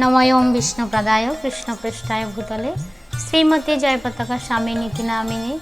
নময়ম বিষ্ণুপ্রদায় কৃষ্ণপৃষ্ঠায় ভূতলে শ্রীমতী জয়পতাকা স্বামী নীতি নামিনী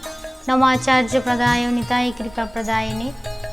নমাচার্য প্রদায় নিতাই কৃপা প্রদায়িনী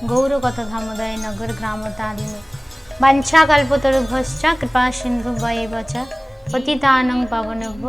গৌরগত ধামোদয় নগর গ্রাম তারিণী বাঞ্ছাকল্পতরুভশ্চ কৃপা সিন্ধু বয়ে বচ পতিতানং পাবনভ্য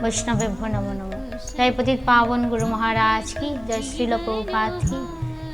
বৈষ্ণবেভ্য নমো নমো জয় পতিত পাবন গুরু মহারাজ কি জয় শ্রীল প্রভুপাত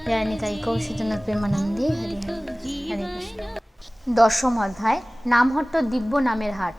জয় নিতাই কৌশিতনাথ প্রেমানন্দী হরি হরি হরে কৃষ্ণ দশম অধ্যায়, নামহট্ট দিব্য নামের হাট।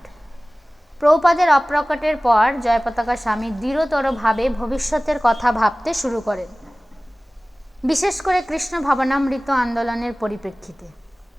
প্রভুপাদের অপ্রকটের পর জয়পতাকা স্বামী দৃঢ়তরভাবে ভবিষ্যতের কথা ভাবতে শুরু করেন। বিশেষ করে কৃষ্ণ ভাবনামৃত আন্দোলনের পরিপ্রেক্ষিতে।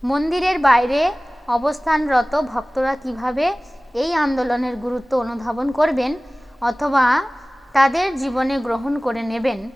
মন্দিরের বাইরে অবস্থানরত ভক্তরা কীভাবে এই আন্দোলনের গুরুত্ব অনুধাবন করবেন অথবা তাদের জীবনে গ্রহণ করে নেবেন,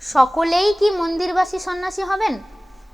সকলেই কি মন্দিরবাসী সন্ন্যাসী হবেন?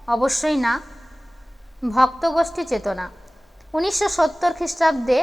অবশ্যই না। ভক্তগোষ্ঠী চেতনা। উনিশশো সত্তর খ্রিস্টাব্দে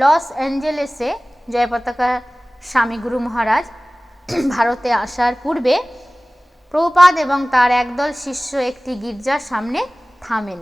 লস অ্যাঞ্জেলেসে জয়পতাকা স্বামী গুরু মহারাজ ভারতে আসার পূর্বে প্রপাদ এবং তার একদল শিষ্য একটি গির্জার সামনে থামেন।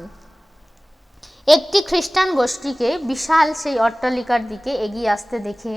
একটি খ্রিস্টান গোষ্ঠীকে বিশাল সেই অট্টালিকার দিকে এগিয়ে আসতে দেখে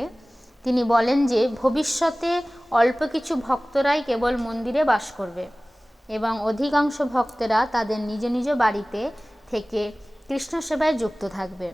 তিনি বলেন যে, ভবিষ্যতে অল্প কিছু ভক্তরাই কেবল মন্দিরে বাস করবে এবং অধিকাংশ ভক্তেরা তাদের নিজ নিজ বাড়িতে থেকে কৃষ্ণ সেবায় যুক্ত থাকবে।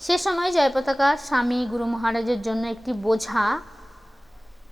সে সময় জয়পতাকা স্বামী গুরু মহারাজের জন্য একটি বোঝা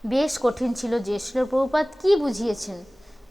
বেশ কঠিন ছিল যে শিল প্রভুপাত কী বুঝিয়েছেন?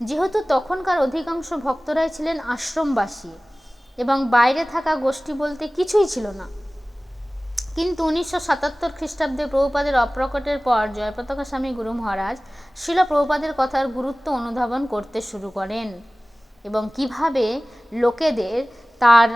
যেহেতু তখনকার অধিকাংশ ভক্তরাই ছিলেন আশ্রমবাসী এবং বাইরে থাকা গোষ্ঠী বলতে কিছুই ছিল না। কিন্তু উনিশশো সাতাত্তর খ্রিস্টাব্দে প্রভুপাদের অপ্রকটের পর জয়পতাকা স্বামী গুরু মহারাজ শিল প্রভুপাদের কথার গুরুত্ব অনুধাবন করতে শুরু করেন এবং কীভাবে লোকেদের তার,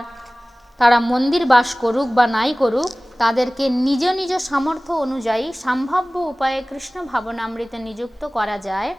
তারা মন্দির বাস করুক বা নাই করুক, তাদেরকে নিজ নিজ সামর্থ্য অনুযায়ী সম্ভাব্য উপায়ে কৃষ্ণ ভাবনামৃতে নিযুক্ত করা যায়,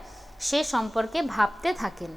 সে সম্পর্কে ভাবতে থাকেন।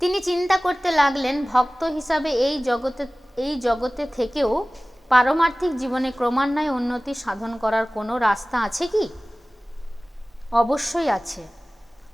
তিনি চিন্তা করতে লাগলেন, ভক্ত হিসাবে এই জগতে এই জগতে থেকেও পারমার্থিক জীবনে ক্রমান্বয়ে উন্নতি সাধন করার কোনো রাস্তা আছে কি? অবশ্যই আছে।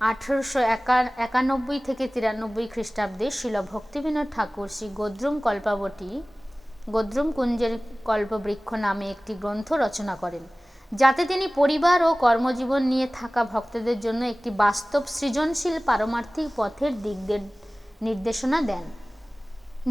আঠেরোশো একা, একানব্বই থেকে তিরানব্বই খ্রিস্টাব্দে শিল ভক্তিবিনোদ ঠাকুর শ্রী গোদ্রুম কল্পাবতী, গোদ্রুম কুঞ্জের কল্পবৃক্ষ নামে একটি গ্রন্থ রচনা করেন, যাতে তিনি পরিবার ও কর্মজীবন নিয়ে থাকা ভক্তদের জন্য একটি বাস্তব সৃজনশীল পারমার্থিক পথের দিকদের নির্দেশনা দেন।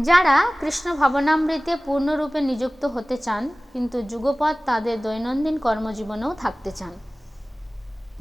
যারা কৃষ্ণ ভাবনামৃতে পূর্ণরূপে নিযুক্ত হতে চান, কিন্তু যুগপৎ তাদের দৈনন্দিন কর্মজীবনেও থাকতে চান।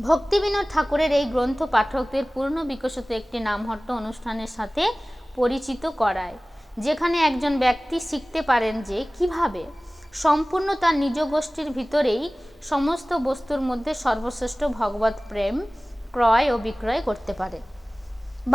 ভক্তিবিনোদ ঠাকুরের এই গ্রন্থ পাঠকদের পূর্ণ বিকশিত একটি নামহট্ট অনুষ্ঠানের সাথে পরিচিত করায়, যেখানে একজন ব্যক্তি শিখতে পারেন যে কীভাবে সম্পূর্ণ তার নিজ গোষ্ঠীর ভিতরেই সমস্ত বস্তুর মধ্যে সর্বশ্রেষ্ঠ ভগবত প্রেম, ক্রয় ও বিক্রয় করতে পারে।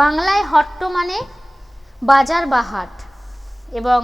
বাংলায় হট্ট মানে বাজার বা হাট এবং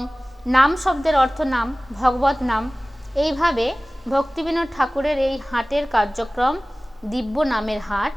নাম শব্দের অর্থ নাম ভগবত নাম। এইভাবে ভক্তিবিনোদ ঠাকুরের এই হাটের কার্যক্রম দিব্য নামের হাট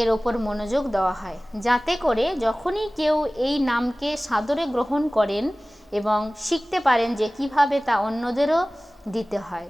এর ওপর মনোযোগ দেওয়া হয়। যাতে করে যখনই কেউ এই নামকে সাদরে গ্রহণ করেন এবং শিখতে পারেন যে কীভাবে তা অন্যদেরও দিতে হয়।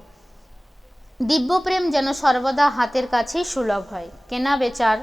দিব্যপ্রেম যেন সর্বদা হাতের কাছেই সুলভ হয়। কেনা বেচার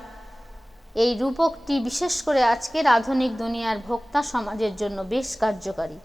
এই রূপকটি বিশেষ করে আজকের আধুনিক দুনিয়ার ভোক্তা সমাজের জন্য বেশ কার্যকারী।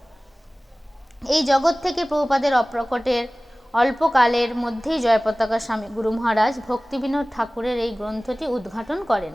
এই জগৎ থেকে প্রভুপাদের অপ্রকটের অল্পকালের মধ্যেই জয়পতাকা স্বামী গুরু মহারাজ ভক্তিবিনোদ ঠাকুরের এই গ্রন্থটি উদ্ঘাটন করেন।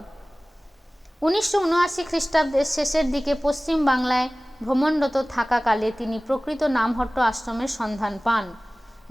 উনিশশো উনআশি খ্রিস্টাব্দের শেষের দিকে পশ্চিম বাংলায় ভ্রমণরত থাকাকালে তিনি প্রকৃত নামহট্ট আশ্রমের সন্ধান পান,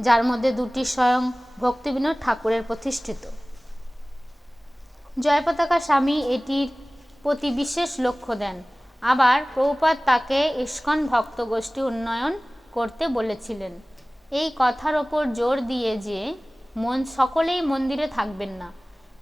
যার মধ্যে দুটি স্বয়ং ভক্তিবিনোদ ঠাকুরের প্রতিষ্ঠিত। জয়পতাকা স্বামী এটির প্রতি বিশেষ লক্ষ্য দেন। আবার প্রভুপাত তাকে ইস্কন ভক্ত গোষ্ঠী উন্নয়ন করতে বলেছিলেন। এই কথার ওপর জোর দিয়ে যে মন সকলেই মন্দিরে থাকবেন না।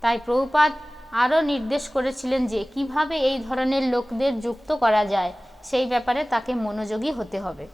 তাই প্রভুপাত আরও নির্দেশ করেছিলেন যে কীভাবে এই ধরনের লোকদের যুক্ত করা যায়, সেই ব্যাপারে তাকে মনোযোগী হতে হবে।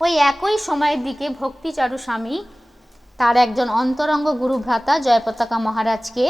ওই একই সময়ের দিকে ভক্তিচারু স্বামী, তার একজন অন্তরঙ্গ গুরু ভ্রাতা জয়পতাকা মহারাজকে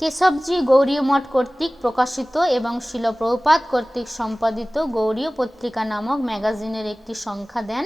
কেশবজি গৌরীয় মঠ কর্তৃক প্রকাশিত এবং শিলপ্রপাত কর্তৃক সম্পাদিত গৌরীয় পত্রিকা নামক ম্যাগাজিনের একটি সংখ্যা দেন।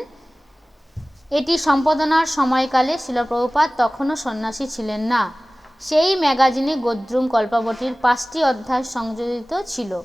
এটি সম্পাদনার সময়কালে শিলপ্রপাত তখনও সন্ন্যাসী ছিলেন না। সেই ম্যাগাজিনে গোদ্রুম কল্পাবতীর পাঁচটি অধ্যায় সংযোজিত ছিল।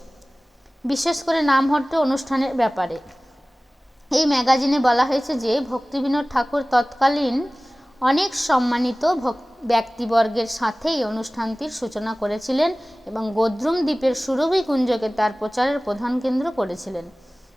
বিশেষ করে নামহট্ট অনুষ্ঠানের ব্যাপারে। এই ম্যাগাজিনে বলা হয়েছে যে, ভক্তিবিনোদ ঠাকুর তৎকালীন অনেক সম্মানিত ব্যক্তিবর্গের সাথে এই অনুষ্ঠানটির সূচনা করেছিলেন এবং গোদ্রুম দ্বীপের সুরভি কুঞ্জকে তার প্রচারের প্রধান কেন্দ্র করেছিলেন।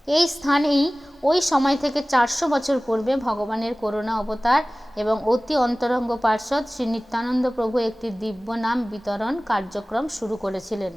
এই স্থানেই ওই সময় থেকে চারশো বছর পূর্বে ভগবানের করুণা অবতার এবং অতি অন্তরঙ্গ পার্ষদ শ্রী নিত্যানন্দ প্রভু একটি দিব্য নাম বিতরণ কার্যক্রম শুরু করেছিলেন।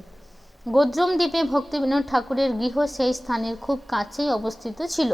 গোদ্রুম দ্বীপে ভক্তিবিনোদ ঠাকুরের গৃহ সেই স্থানের খুব কাছেই অবস্থিত ছিল।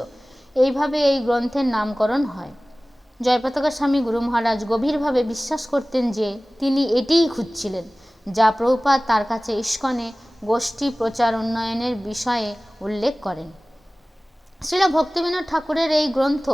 এইভাবে এই গ্রন্থের নামকরণ হয়। জয়পতাকা স্বামী গুরু মহারাজ গভীরভাবে বিশ্বাস করতেন যে তিনি এটিই খুঁজছিলেন, যা প্রভুপাদ তার কাছে ইস্কনে গোষ্ঠী প্রচার উন্নয়নের বিষয়ে উল্লেখ করেন। শ্রীল ভক্তিবিনোদ ঠাকুরের এই গ্রন্থ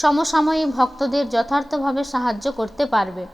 সমসাময়িক ভক্তদের যথার্থভাবে সাহায্য করতে পারবে।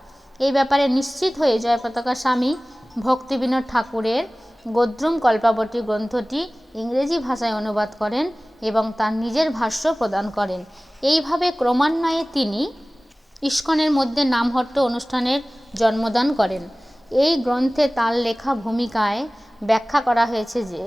এই ব্যাপারে নিশ্চিত হয়ে জয়পতাকা স্বামী ভক্তিবিনোদ ঠাকুরের গোদ্রুম কল্পাবতী গ্রন্থটি ইংরেজি ভাষায় অনুবাদ করেন এবং তার নিজের ভাষ্য প্রদান করেন। এইভাবে ক্রমান্বয়ে তিনি ইস্কনের মধ্যে নামহট্ট অনুষ্ঠানের জন্মদান করেন। এই গ্রন্থে তার লেখা ভূমিকায় ব্যাখ্যা করা হয়েছে যে,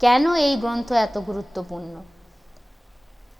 কেন এই গ্রন্থ এত গুরুত্বপূর্ণ?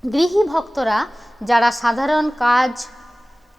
গৃহী ভক্তরা যারা সাধারণ কাজ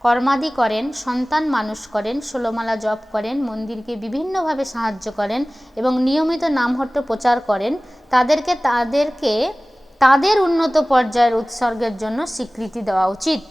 কর্মাদি করেন, সন্তান মানুষ করেন, ষোলোমালা জপ করেন, মন্দিরকে বিভিন্নভাবে সাহায্য করেন এবং নিয়মিত নামহট্ট প্রচার করেন, তাদেরকে তাদেরকে তাদের উন্নত পর্যায়ের উৎসর্গের জন্য স্বীকৃতি দেওয়া উচিত।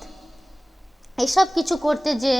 এসব কিছু করতে যে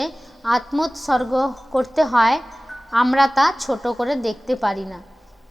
আত্মোৎসর্গ করতে হয়, আমরা তা ছোট করে দেখতে পারি না।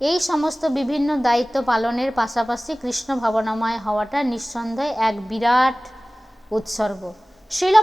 এই সমস্ত বিভিন্ন দায়িত্ব পালনের পাশাপাশি কৃষ্ণ ভাবনাময় হওয়াটা নিঃসন্দেহে এক বিরাট উৎসর্গ। শিল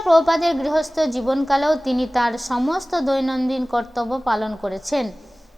গৃহস্থ জীবনকালেও তিনি তার সমস্ত দৈনন্দিন কর্তব্য পালন করেছেন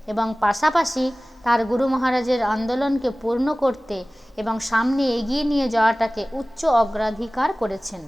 এবং পাশাপাশি তার গুরু মহারাজের আন্দোলনকে পূর্ণ করতে এবং সামনে এগিয়ে নিয়ে যাওয়াটাকে উচ্চ অগ্রাধিকার করেছেন।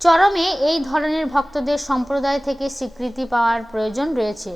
চরমে এই ধরনের ভক্তদের সম্প্রদায় থেকে স্বীকৃতি পাওয়ার প্রয়োজন রয়েছে।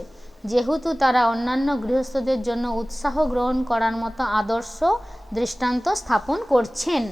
যেহেতু তারা অন্যান্য গৃহস্থদের জন্য উৎসাহ গ্রহণ করার মতো আদর্শ দৃষ্টান্ত স্থাপন করছেন।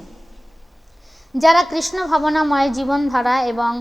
যারা কৃষ্ণ ভাবনাময় জীবনধারা এবং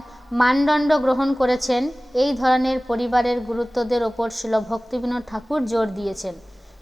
মানদণ্ড গ্রহণ করেছেন, এই ধরনের পরিবারের গুরুত্বদের ওপর শিল ভক্তিবিনোদ ঠাকুর জোর দিয়েছেন।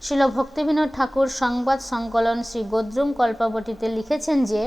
শিল ভক্তিবিনোদ ঠাকুর সংবাদ সংকলন শ্রী গোদ্রুম কল্পাবতীতে লিখেছেন যে,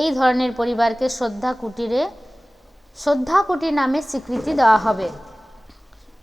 এই ধরনের পরিবারকে শ্রদ্ধা কুটিরে, শ্রদ্ধা কুটির নামে স্বীকৃতি দেওয়া হবে।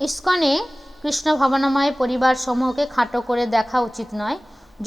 ইস্কনে কৃষ্ণ ভবনময় পরিবার সমূহকে খাটো করে দেখা উচিত নয়।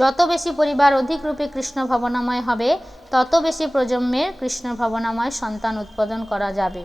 যত বেশি পরিবার অধিক রূপে কৃষ্ণ ভাবনাময় হবে, তত বেশি প্রজন্মের কৃষ্ণ ভাবনাময় সন্তান উৎপাদন করা যাবে।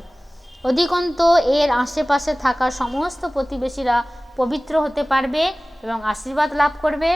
অধিকন্ত, এর আশেপাশে থাকা সমস্ত প্রতিবেশীরা পবিত্র হতে পারবে এবং আশীর্বাদ লাভ করবে।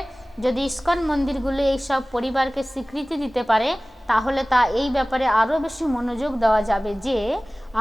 যদি ইস্কন মন্দিরগুলো এইসব পরিবারকে স্বীকৃতি দিতে পারে, তাহলে তা এই ব্যাপারে আরও বেশি মনোযোগ দেওয়া যাবে যে,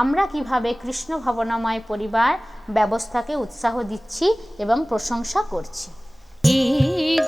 আমরা কীভাবে কৃষ্ণ ভাবনাময় পরিবার ব্যবস্থাকে উৎসাহ দিচ্ছি এবং প্রশংসা করছি।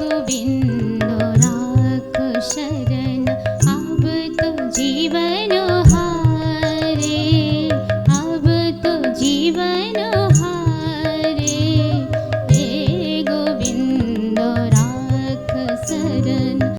গোবিন্দ!